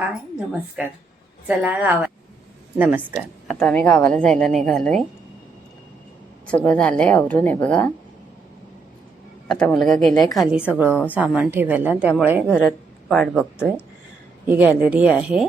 हाय नमस्कार. चला गावा नमस्कार. आता आम्ही गावाला जायला निघालो आहे सगळं झालं आहे आवरून आहे बघा. आता मुलगा गेला आहे खाली सगळं सामान ठेवायला त्यामुळे घरात वाट बघतोय. ही गॅलरी आहे.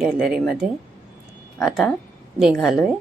गॅलरीमध्ये आता निघालो आहे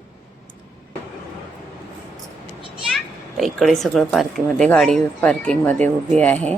इकडे सगळं पार्किंगमध्ये गाडी पार्किंगमध्ये उभी आहे.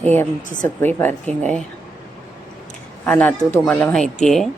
हे आमची सगळी पार्किंग आहे. हा नातू तुम्हाला माहिती आहे.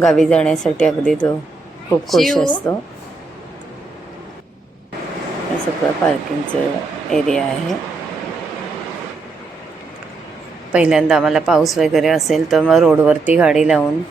गावी जाण्यासाठी अगदी तो खूप खुश. असतो. हे सगळं पार्किंगचं एरिया आहे. पहिल्यांदा आम्हाला पाऊस वगैरे असेल तर मग रोडवरती गाडी लावून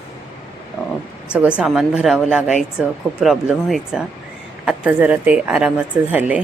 सगळं सामान भरावं लागायचं. खूप प्रॉब्लेम व्हायचा. आत्ता जरा ते आरामाचं झाले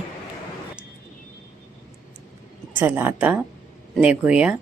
चला आता निघूया.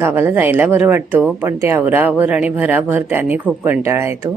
गावाला जायला बरं वाटतो पण ते आवरावर आणि भराभर त्यांनी खूप कंटाळा येतो.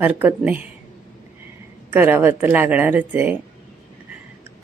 हरकत नाही. करावं तर लागणारच आहे.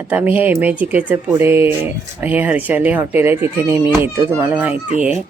आता मी हे एम ए जी केचं पुढे हे हर्षाली हॉटेल आहे तिथे नेहमी येतो तुम्हाला माहिती आहे.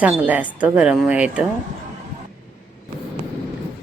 चांगलं असतं गरम येतं.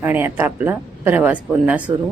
आणि आता आपला प्रवास पुन्हा सुरू.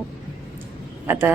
आता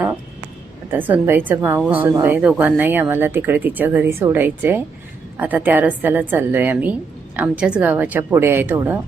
आता सुनबाईचा भाऊ सुनबाई दोघांनाही आम्हाला तिकडे तिच्या घरी सोडायचं आहे आता त्या रस्त्याला चाललो आहे आम्ही. आमच्याच गावाच्या पुढे आहे थोडं.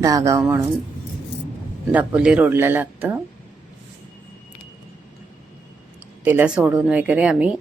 दहागाव म्हणून. दापोली रोडला लागतं. तिला सोडून वगैरे आम्ही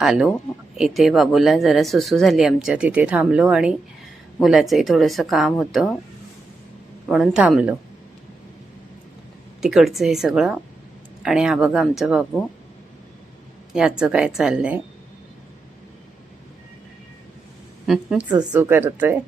आलो. इथे बाबूला जरा सुसू झाली आमच्या. तिथे थांबलो आणि मुलाचंही थोडंसं काम होतं. म्हणून थांबलो. तिकडचं हे सगळं. आणि हा बघा आमचा बाबू. याचं काय चाललं आहे सुसू करतोय.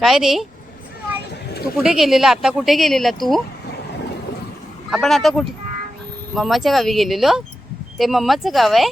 काय रे? तू कुठे गेलेला? आता कुठे गेलेला तू? आपण आता कुठे? मम्माच्या गावी गेलेलो. ते मम्माचं गाव आहे.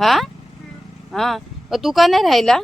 हा? हा. तू का नाही राहिला?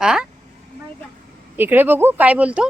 हा इकडे बघू काय बोलतो?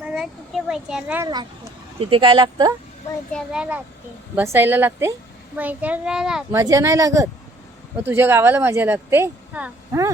मला तिथे बसायला लागते. तिथे काय लागतं? बसायला लागते. बसायला लागते? बसायला लागते. मजा नाही लागत? मग तुझ्या गावाला मजा लागते? हा. हा.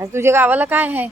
आज तुझ्या गावाला काय आहे?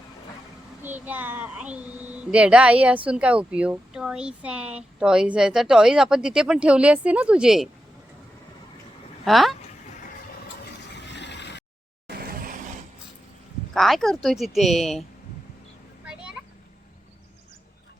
आई. डेडा आई असून काय उपयोग? टॉईस आहे. टॉईज आहे. तर टॉईज आपण तिथे पण ठेवले असते ना तुझे? हा? काय करतोय तिथे?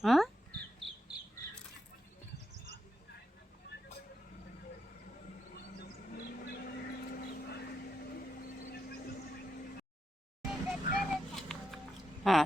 हा?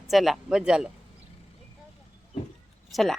चला बस झालं. चला.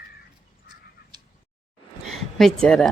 बिचारा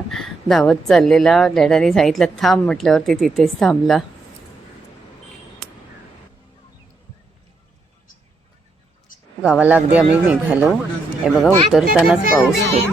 धावत चाललेला डॅडाने सांगितलं थांब म्हटल्यावरती तिथेच थांबला. गावाला अगदी आम्ही निघालो. हे बघा उतरतानाच पाऊस खूप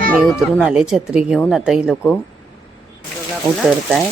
मी उतरून आले छत्री घेऊन. आता ही लोक उतरत आहे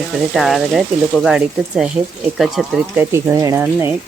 इकडे टाळा वगैरे ती लोक गाडीतच आहेत. एका छत्रीत काही तिघं येणार नाहीत.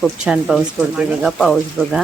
खूप छान पाऊस पडतोय बघा. पाऊस बघा.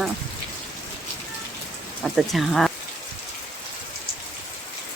आता चहा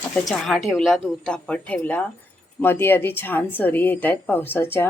आता चहा ठेवला दूध तापत ठेवला. मध्ये आधी छान सरी येत आहेत पावसाच्या.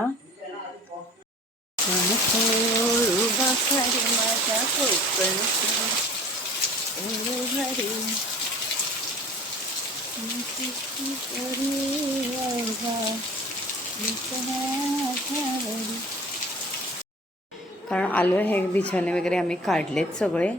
कारण आलो हे बिछाने वगैरे आम्ही काढलेत सगळे.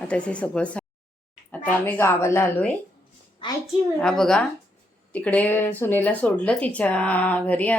आता ते सगळं आता आम्ही गावाला आलोय. हा बघा. तिकडे सुनेला सोडलं तिच्या घरी.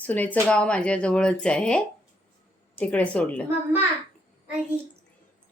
सुनेचं गाव माझ्या जवळच आहे. तिकडे सोडलं.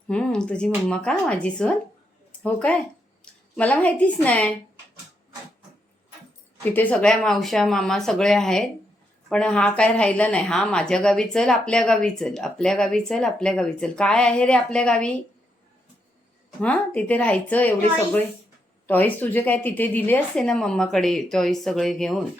हम्म तुझी मम्मा का? माझी सून हो काय? मला माहितीच नाही. तिथे सगळ्या मावश्या मामा सगळे आहेत. पण हा काय राहिला नाही. हा माझ्या गावी चल आपल्या गावी चल. आपल्या गावी चल आपल्या गावी चल. काय आहे रे आपल्या गावी? हा तिथे राहायचं एवढे सगळे. टॉईस तुझे काय तिथे दिले असते ना मम्माकडे टॉईस सगळे घेऊन?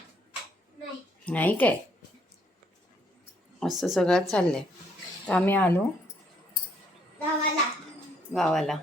नाही काय? असं सगळं चाललंय. आम्ही आलो गावाला गावाला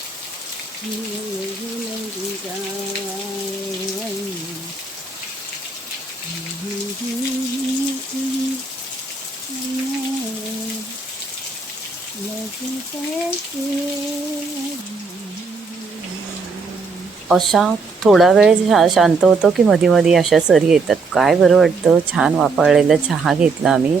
अशा थोडा वेळ शा- शांत होतो की मध्ये मध्ये अशा सरी येतात. काय बरं वाटतं? छान वापरलेला चहा घेतला आम्ही.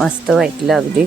मस्त वाटलं अगदी.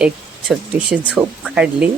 एक छोटीशी झोप काढली.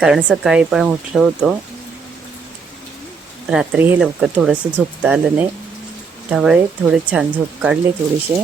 कारण सकाळी पण उठलो होतो. रात्रीही लवकर थोडंसं झोपता आलं नाही. त्यामुळे थोडे छान झोप काढली थोडीशी.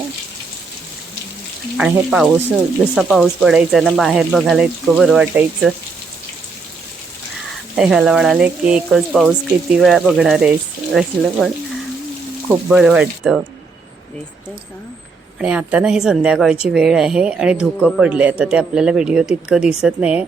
आणि हे पाऊस जसा पाऊस पडायचा ना बाहेर बघायला इतकं बरं वाटायचं. ह्याला म्हणाले की एकच पाऊस किती वेळा बघणार आहेस? असलं पण खूप बरं वाटतं. आणि आता ना ही संध्याकाळची वेळ आहे आणि धुकं पडले तर ते आपल्याला व्हिडिओ तितकं दिसत नाही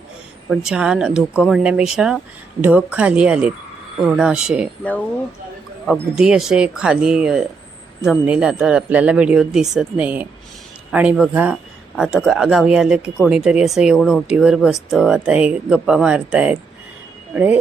पण छान धुकं म्हणण्यापेक्षा ढग खाली आलेत. पूर्ण असे. अगदी असे खाली जमलेला तर आपल्याला व्हिडिओत दिसत नाही आहे आणि बघा आता गावी आलं की कोणीतरी असं येऊन ओटीवर बसतं. आता हे गप्पा मारतायत. आणि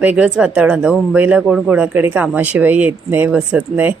वेगळंच वातावरण होतं. मुंबईला कोण कोणाकडे कामाशिवाय येत नाही बसत नाही.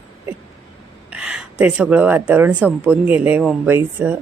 ते सगळं वातावरण संपून गेलं आहे मुंबईचं.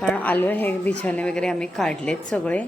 कारण आलो हे बिछाने वगैरे आम्ही काढलेत सगळे.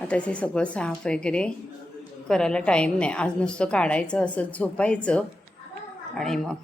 आता ते सगळं साफ वगैरे करायला टाईम नाही. आज नुसतं काढायचं असं झोपायचं आणि मग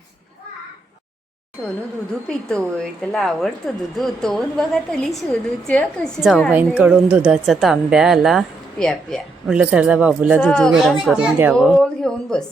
सोनू दुधू पितोय त्याला आवडतं दुधू तोंड बघा तली सोनूच्या कसं जाऊबाईंकडून दुधाचा तांब्या आला. पिया पिया म्हटलं त्याला बाबूला दुधू गरम करून द्यावं. घेऊन बस.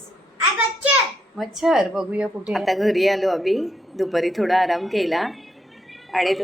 मच्छर. बघूया कुठे आता घरी आलो आम्ही. दुपारी थोडा आराम केला. आणि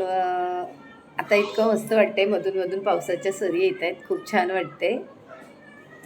आता इतकं मस्त वाटतंय मधून मधून पावसाच्या सरी येत आहेत. खूप छान वाटते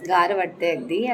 गार वाटते अगदी.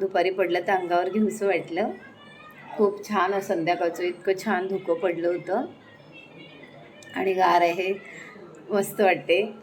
दुपारी पडलं तर अंगावर घेऊसं वाटलं. खूप छान संध्याकाळचं इतकं छान धुकं पडलं होतं. आणि गार आहे. मस्त वाटते.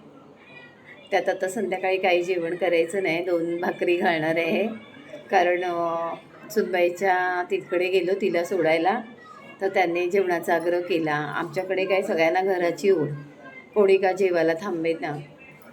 त्यात आता संध्याकाळी काही जेवण करायचं नाही. दोन भाकरी घालणार आहे. कारण सुनबाईच्या तिकडे गेलो तिला सोडायला. तर त्यांनी जेवणाचा आग्रह केला. आमच्याकडे काय सगळ्यांना घराची ओढ. कोणी का जेवायला थांबेत ना.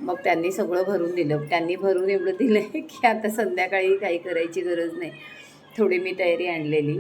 मग त्यांनी सगळं भरून दिलं. त्यांनी भरून एवढं दिलं आहे की आता संध्याकाळी काही करायची गरज नाही. थोडी मी तयारी आणलेली.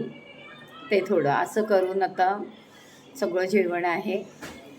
ते थोडं. असं करून आता सगळं जेवण आहे.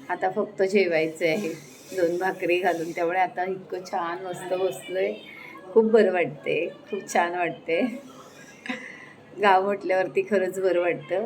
आता फक्त जेवायचं आहे. दोन भाकरी घालून त्यामुळे आता इतकं छान मस्त बसलो आहे खूप बरं वाटते खूप छान वाटते गाव म्हटल्यावरती खरंच बरं वाटतं.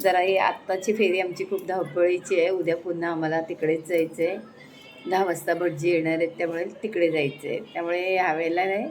जरा ही आत्ताची फेरी आमची खूप धावपळीची आहे. उद्या पुन्हा आम्हाला तिकडेच जायचं आहे दहा वाजता भटजी येणार आहेत त्यामुळे तिकडे जायचं आहे त्यामुळे ह्यावेळेला नाही.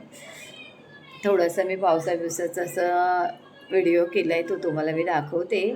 थोडंसं मी पावसा दिवसाचं असं व्हिडिओ केला आहे तो तुम्हाला मी दाखवते.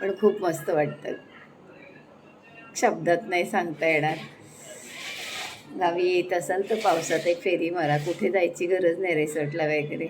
पण खूप मस्त वाटतं. शब्दात नाही सांगता येणार. गावी येत असाल तर पावसात एक फेरी मारा. कुठे जायची गरज नाही रिसॉर्टला वगैरे.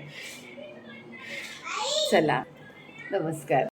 चला. नमस्कार.